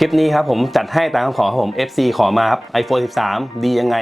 คลิปนี้ครับผมจัดให้ตามคำขอครับผม FC ขอมาครับ iPhone 13 ดียังไง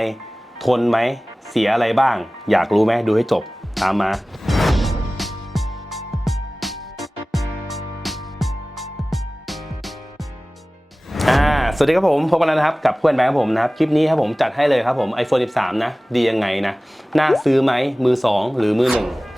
ทนไหม เสียอะไรบ้าง อยากรู้ไหมดูให้จบตามมา อ่า สวัสดีครับผมพบกันแล้วนะครับ กับเพื่อนแบงค์ครับผมนะครับ คลิปนี้ครับผมจัดให้เลยครับผม iPhone 13 นะ ดียังไงนะ น่าซื้อไหมมือ 2 หรือมือ 1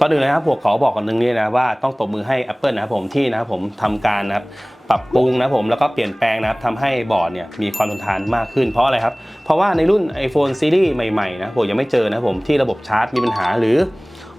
ก่อนอื่นเลยนะครับผมขอบอกก่อนหนึ่งนี่นะว่าต้องตบมือให้ Apple นะครับผมที่นะครับผมทำการนะครับปรับปรุงนะผมแล้วก็เปลี่ยนแปลงนะครับทำให้บอร์ดเนี่ยมีความทนทานมากขึ้นเพราะอะไรครับ เพราะว่าในรุ่น iPhone ซีรีส์ใหม่ๆนะผมยังไม่เจอนะผมที่ระบบชาร์จมีปัญหาหรือ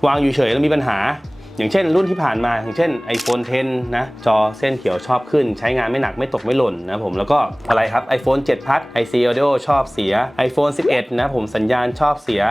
วางอยู่เฉยแล้วมีปัญหา อย่างเช่น รุ่นที่ผ่านมา อย่างเช่น iPhone 10 นะ จอเส้นเขียวชอบขึ้น ใช้งานไม่หนักไม่ตกไม่หล่นนะผมแล้วก็อะไรครับ iPhone 7 Plus IC Audio ชอบเสีย iPhone 11 นะผมสัญญาณชอบเสีย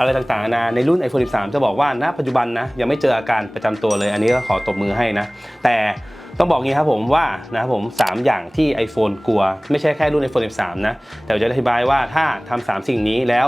อะไรต่างๆนาในรุ่น iPhone 13 จะบอกว่าณปัจจุบันนะยังไม่เจออาการประจำตัวเลย อันนี้ก็ขอตบมือให้นะ แต่ต้องบอกงี้ครับผมว่านะครับผม 3 อย่างที่ iPhone กลัว ไม่ใช่แค่รุ่น iPhone 13 นะ แต่จะอธิบายว่าถ้าทำ3สิ่งนี้แล้ว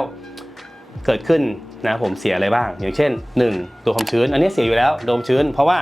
เกิดขึ้นนะผมเสียอะไรบ้าง อย่างเช่น 1 ตัวความชื้น อันนี้เสียอยู่แล้วโดมชื้น เพราะว่า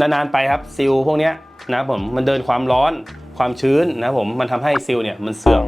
นานๆไปครับซิลพวกนี้นะผมมันเดินความร้อนความชื้นนะผมมันทำให้ซิลเนี่ยมันเสื่อม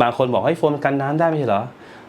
บางคนบอกให้โฟมมันกันน้ำได้ไม่ใช่เหรอ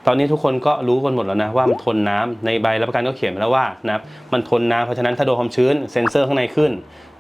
ตอนนี้ทุกคนก็รู้กันหมดแล้วนะว่ามันทนน้ำในใบรับประกันก็เขียนมาแล้วว่านะครับมันทนน้ำเพราะฉะนั้นถ้าโดนความชื้นเซ็นเซอร์ข้างในขึ้น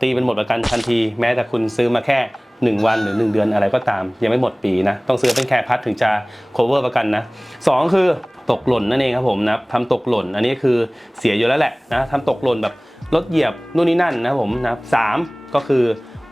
ตีเป็นหมดประกันทันที แม้แต่คุณซื้อมาแค่ 1 วันหรือ 1 เดือนอะไรก็ตาม ยังไม่หมดปีนะ ต้องซื้อเป็นแค่พัดถึงจะ cover ประกันนะสองคือตกหล่นนั่นเองครับผมนะทำตกหล่น อันนี้คือเสียอยู่แล้วแหละนะทำตกหล่นแบบรถเหยียบนู่นนี่นั่นนะผมนะสามก็คือ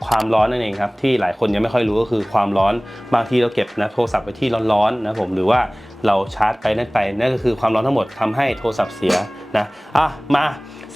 ความร้อนนั่นเองครับที่หลายคนยังไม่ค่อยรู้ก็คือความร้อนบางทีเราเก็บนะโทรศัพท์ไปที่ร้อนๆนะผมหรือว่า เราชาร์จไปนั่นไปนั่นก็คือความร้อนทั้งหมดทำให้โทรศัพท์เสียนะอะมา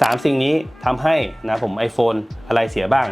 สามสิ่งนี้ทำให้นะผม iPhone อะไรเสียบ้าง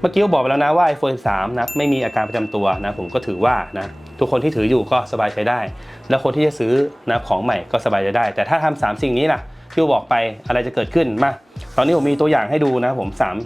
เมื่อกี้บอกไปแล้วนะว่า iPhone 13นะไม่มีอาการประจำตัวนะผมก็ถือว่านะทุกคนที่ถืออยู่ก็สบายใจได้ แล้วคนที่จะซื้อนะของใหม่ก็สบายใจได้ แต่ถ้าทำสามสิ่งนี้ล่ะที่บอกไปอะไรจะเกิดขึ้นมาตอนนี้ผมมีตัวอย่างให้ดูนะผมสาม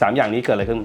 สามอย่างนี้เกิดอะไรขึ้น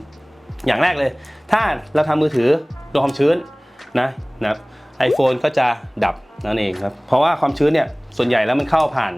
อย่างแรกเลย ถ้าเราทำมือถือโดนความชื้นนะนะ ครับไอโฟนก็จะดับนั่นเองครับ เพราะว่าความชื้นเนี่ยส่วนใหญ่แล้วมันเข้าผ่าน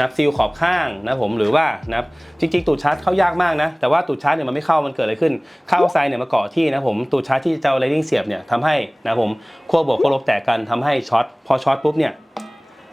นับซีลขอบข้างนะผมหรือว่านะครับจริงๆตูดชาร์จเข้ายากมากนะ แต่ว่าตูดชาร์จเนี่ยมันไม่เข้ามันเกิดอะไรขึ้นข้าวไซเนี่ยมาเกาะที่นะผมตูดชาร์จที่จะเอาไลนิ่งเสียบเนี่ยทำให้นะผมขั้วบวกขั้วลบแตกกันทำให้ช็อตพอช็อตปุ๊บเนี่ย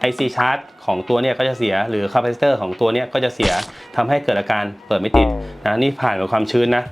IC ชาร์จของตัวเนี่ยก็จะเสียหรือคาปาซิเตอร์ของตัวเนี่ยก็จะเสียทำให้เกิดอาการเปิดไม่ติดนะนี่ผ่านกับความชื้นนะ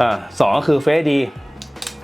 อ่าสองก็คือเฟสดี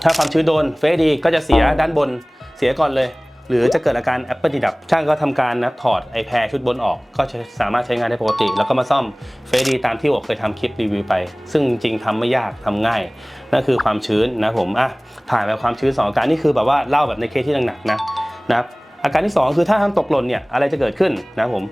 ถ้าความชื้นโดนเฟสดีก็จะเสียด้านบน สียก่อนเลย หรือจะเกิดอาการ Apple ติดดับช่างก็ทำการนะถอดไอแพรชุดบนออก ก็จะสามารถใช้งานได้ปกติ แล้วก็มาซ่อมเฟดีตามที่ผมเคยทำคลิปรีวิวไป ซึ่งจริงๆทำไม่ยากทำง่ายนั่นคือความชื้นนะผมอะผ่านไปความชื้นสองอาการนี่คือแบบว่าเล่าแบบในเคสที่หนักๆนะนะอาการที่ 2 คือถ้าทำตกหล่นเนี่ยอะไรจะเกิดขึ้นนะผม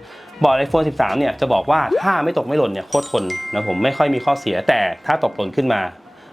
บอร์ด iPhone 13 เนี่ยจะบอกว่าถ้าไม่ตกไม่หล่นเนี่ยโคตรทนนะผมไม่ค่อยมีข้อเสียแต่ถ้าตกหล่นขึ้นมา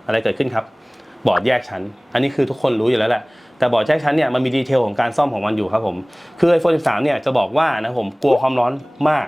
อะไรเกิดขึ้นครับ บอร์ดแยกชั้น อันนี้คือทุกคนรู้อยู่แล้วแหละ แต่บอร์ดแยกชั้นเนี่ยมันมีดีเทลของการซ่อมของมันอยู่ครับผม คือ iPhone 13เนี่ยจะบอกว่านะผมกลัวความร้อนมาก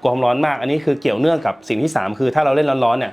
กลัวความร้อนมาก อันนี้คือเกี่ยวเนื่องกับสิ่งที่ 3 คือถ้าเราเล่นร้อนๆเนี่ย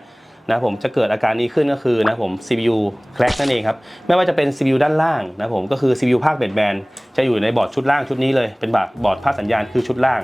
นะผมจะเกิดอาการนี้ขึ้นก็คือนะผม CPU crack นั่นเองครับ ไม่ว่าจะเป็น CPU ด้านล่างนะผมก็คือ CPU ภาคเบดแบนจะอยู่ในบอร์ดชุดล่างชุดนี้เลยเป็นบอร์ดบอร์ดภาคสัญญาณคือชุดล่าง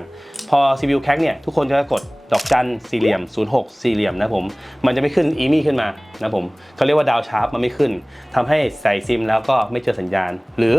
พอ CPU crack เนี่ยทุกคนจะกดดอกจันสี่เหลี่ยม 06 สี่เหลี่ยมนะผม มันจะไม่ขึ้นอีมี่ขึ้นมานะผมเขาเรียกว่าดาวชาร์ปมันไม่ขึ้นทำให้ใส่ซิมแล้วก็ไม่เจอสัญญาณ หรือ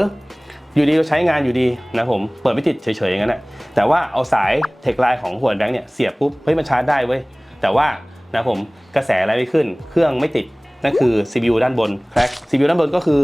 อยู่ดีเราใช้งานอยู่ดีนะผมเปิดไม่ติดเฉยๆอย่างนั้นแหละแต่ว่าเอาสายเทคไลน์ของหัวแบงค์เนี่ยเสียบปุ๊บเฮ้ยมันชาร์จได้เว้ยแต่ว่า นะผมกระแสอะไรไม่ขึ้น เครื่องไม่ติดนั่นคือ CPU ด้านบนแคร็ก CPU ด้านบนก็คือ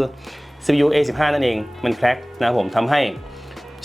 CPU A15 นั่นเองมันแคร็กนะผมทำให้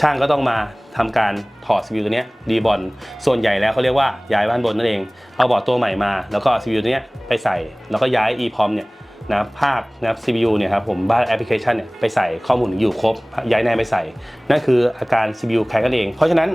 ช่างก็ต้องมาทำการถอด CPU ตัวเนี้ยดีบอลส่วนใหญ่แล้วเขาเรียกว่าย้ายบ้านบนนั่นเอง เอาบอร์ดตัวใหม่มา แล้วก็ CPU ตัวเนี้ยไปใส่ แล้วก็ย้าย EPROM เนี่ยนะภาคนะครับ CPU เนี่ยครับผมบ้านแอปพลิเคชันเนี่ยไปใส่ข้อมูลอยู่ครบ ย้ายแนไปใส่ นั่นคืออาการ CPU แคร็กนั่นเอง เพราะฉะนั้น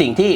สิ่งที่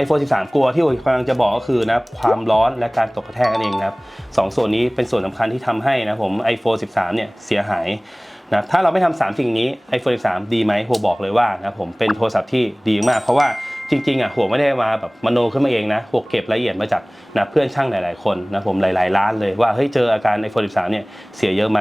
iPhone 13 กลัวที่กำลังจะบอกก็คือนะความร้อนและการตกกระแทกนั่นเองนะครับสองส่วนนี้เป็นส่วนสำคัญที่ทำให้นะผม iPhone 13 เนี่ยเสียหายนะถ้าเราไม่ทำสามสิ่งนี้ iPhone 13 ดีไหมหัวบอกเลยว่านะผมเป็นโทรศัพท์ที่ดีมาก เพราะว่าจริงๆอะหัวไม่ได้มาแบบมโนขึ้นมาเองนะหัวเก็บรายละเอียดมาจากนะเพื่อนช่างหลายๆคนนะผมหลายๆล้านเลยว่าเฮ้ยเจออาการ iPhone 13 เนี่ยเสียเยอะไหม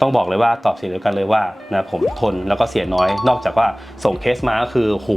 ต้องบอกเลยว่าตอบเสียงเดียวกันเลยว่านะผมทนแล้วก็เสียน้อย นอกจากว่าส่งเคสมาก็คือโห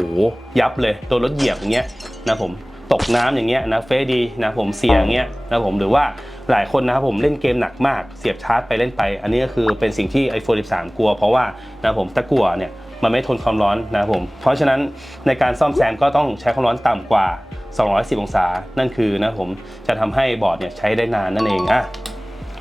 ยับเลยโดนรถเหยียบอย่างเงี้ยนะผมตกน้ำอย่างเงี้ยนะเฟซดีนะผมเสียอย่างเงี้ยนะผมหรือว่าหลายคนนะครับผมเล่นเกมหนักมากเสียบชาร์จไปเล่นไป อันนี้ก็คือเป็นสิ่งที่ iPhone 13 กลัว เพราะว่านะผมตะกั่วเนี่ยมันไม่ทนความร้อนนะครับผม เพราะฉะนั้นในการซ่อมแซมก็ต้องใช้ความร้อนต่ำกว่า 210 องศา นั่นคือนะผมจะทำให้บอร์ดเนี่ยใช้ได้นานนั่นเองอะ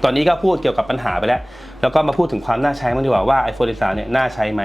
ตอนนี้ก็พูดเกี่ยวกับปัญหาไปแล้ว แล้วก็มาพูดถึงความน่าใช้บ้างดีกว่าว่า iPhone 13เนี่ยน่าใช้ไหม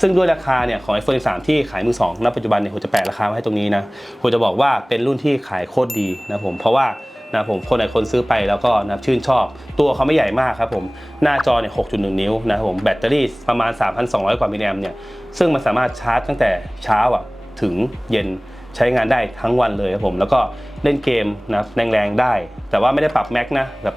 ซึ่งด้วยราคาเนี่ยของ iPhone 13ที่ขายมือสองณปัจจุบันเนี่ยผมจะแปะราคาไว้ให้ตรงนี้นะผมจะบอกว่าเป็นรุ่นที่ขายโคตรดีนะผมเพราะว่านะผมคนไหนคนซื้อไปแล้วก็นะชื่นชอบ ตัวเขาไม่ใหญ่มากครับผมหน้าจอเนี่ย 6.1 นิ้วนะครับผมแบตเตอรี่ประมาณ 3,200 กว่ามิลลิแอมเนี่ยซึ่งมันสามารถชาร์จตั้งแต่เช้าอะถึงเย็นใช้งานได้ทั้งวันเลยครับผม แล้วก็เล่นเกมนะแรงๆได้ แต่ว่าไม่ได้ปรับแม็กนะแบบ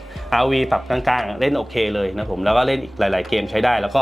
RV ปรับกลางๆ เล่นโอเคเลยนะผมแล้วก็เล่นอีกหลาย ๆ เกมใช้ได้ แล้วก็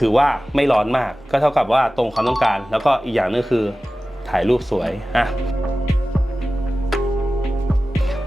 ถือว่าไม่ร้อนมาก ก็เท่ากับว่าตรงความต้องการ แล้วก็อีกอย่างนึงคือถ่ายรูปสวยอะ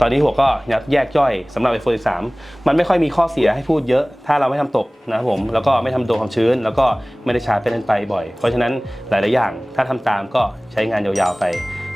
ตอนนี้หัวก็ยับแยกย่อยสำหรับ iPhone 13 มันไม่ค่อยมีข้อเสียให้พูดเยอะ ถ้าเราไม่ทำตกนะครับผม แล้วก็ไม่ทำโดนความชื้น แล้วก็ไม่ได้ชาร์จไปเล่นไปบ่อย เพราะฉะนั้นหลาย ๆ อย่าง ถ้าทำตามก็ใช้งานยาว ๆ ไป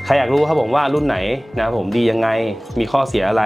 ใครอยากรู้ครับผมว่ารุ่นไหนนะครับผมดียังไง มีข้อเสียอะไร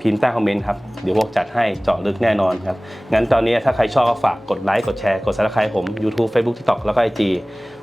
พิมพ์ใต้คอมเมนต์ครับ เดี๋ยวพวกจัดให้เจาะลึกแน่นอนครับ งั้นตอนนี้ถ้าใครชอบก็ฝากกดไลค์ กดแชร์ กดซับสไครต์ผม YouTube Facebook TikTok แล้วก็ IG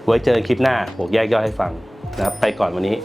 ไว้เจอกันคลิปหน้าผมแยกย่อยให้ฟังนะครับ ไปก่อนวันนี้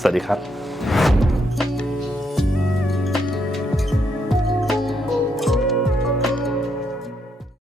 สวัสดีครับ